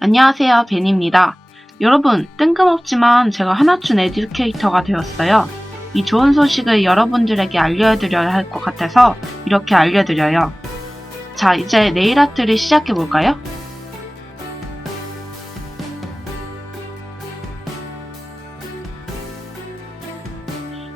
안녕하세요, 벤입니다. 여러분, 뜬금없지만 제가 하나춘 에듀케이터가 되었어요. 이 좋은 소식을 여러분들에게 알려드려야 할 것 같아서 이렇게 알려드려요. 자, 이제 네일 아트를 시작해 볼까요?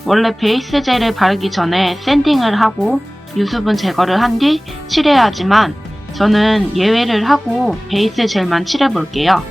원래 베이스 젤을 바르기 전에 샌딩을 하고 유수분 제거를 한 뒤 칠해야 하지만 저는 예외를 하고 베이스 젤만 칠해볼게요.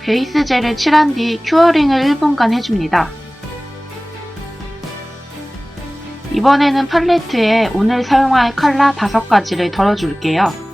베이스 젤을 칠한 뒤 큐어링을 1분간 해줍니다. 이번에는 팔레트에 오늘 사용할 컬러 5가지를 덜어줄게요.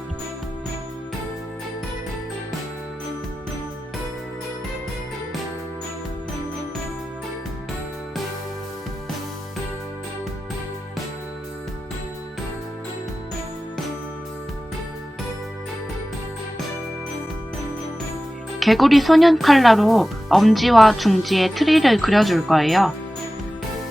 개구리 소년 컬러로 엄지와 중지에 트리를 그려줄 거예요.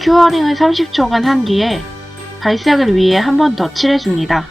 큐어링을 30초간 한 뒤에 발색을 위해 한 번 더 칠해줍니다.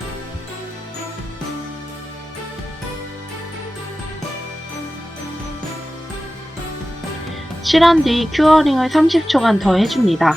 칠한 뒤 큐어링을 30초간 더 해줍니다.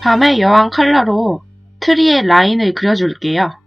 밤의 여왕 컬러로 트리의 라인을 그려줄게요.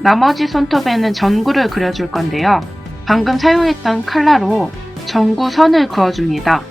나머지 손톱에는 전구를 그려줄 건데요. 방금 사용했던 칼라로 전구 선을 그어줍니다.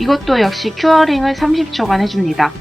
이것도 역시 큐어링을 30초간 해줍니다.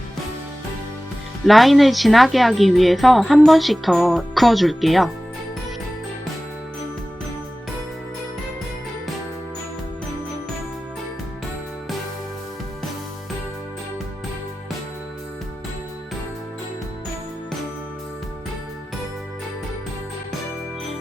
라인을 진하게 하기 위해서 한 번씩 더 그어줄게요.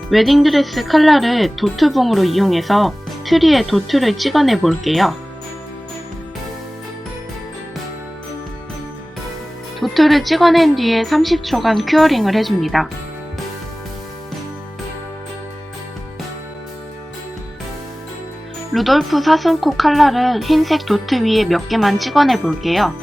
웨딩드레스 컬러를 도트봉으로 이용해서 트리에 도트를 찍어내 볼게요. 도트를 찍어낸 뒤에 30초간 큐어링을 해줍니다. 루돌프 사슴코 컬러를 흰색 도트 위에 몇 개만 찍어내 볼게요.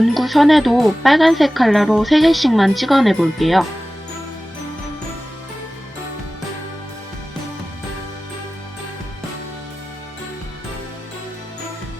전구 선에도 빨간색 컬러로 3개씩만 찍어내 볼게요.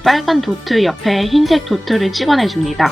빨간 도트 옆에 흰색 도트를 찍어내 줍니다.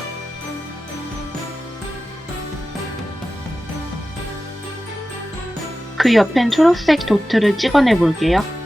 그 옆엔 초록색 도트를 찍어내 볼게요.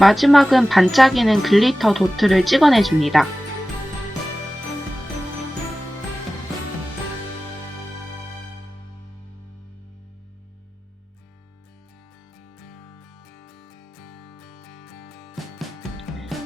마지막은 반짝이는 글리터 도트를 찍어내 줍니다.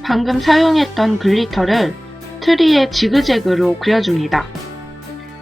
방금 사용했던 글리터를 트리에 지그재그로 그려줍니다.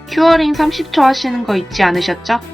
큐어링 30초 하시는 거 잊지 않으셨죠?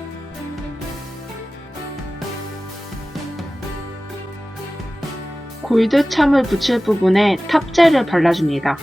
골드 참을 붙일 부분에 탑젤을 발라줍니다.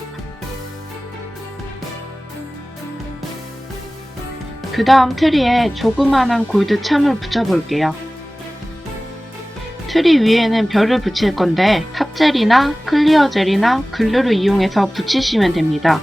그 다음 트리에 조그만한 골드 참을 붙여볼게요. 트리 위에는 별을 붙일 건데 탑젤이나 클리어 젤이나 글루를 이용해서 붙이시면 됩니다.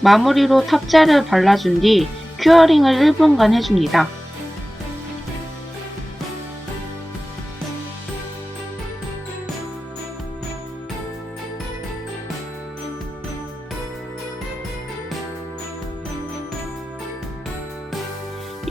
마무리로 탑젤을 발라준 뒤 큐어링을 1분간 해줍니다.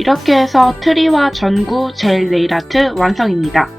이렇게 해서 트리와 전구 젤 네일 아트 완성입니다.